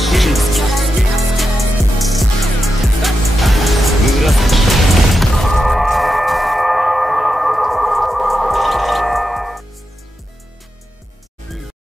谢谢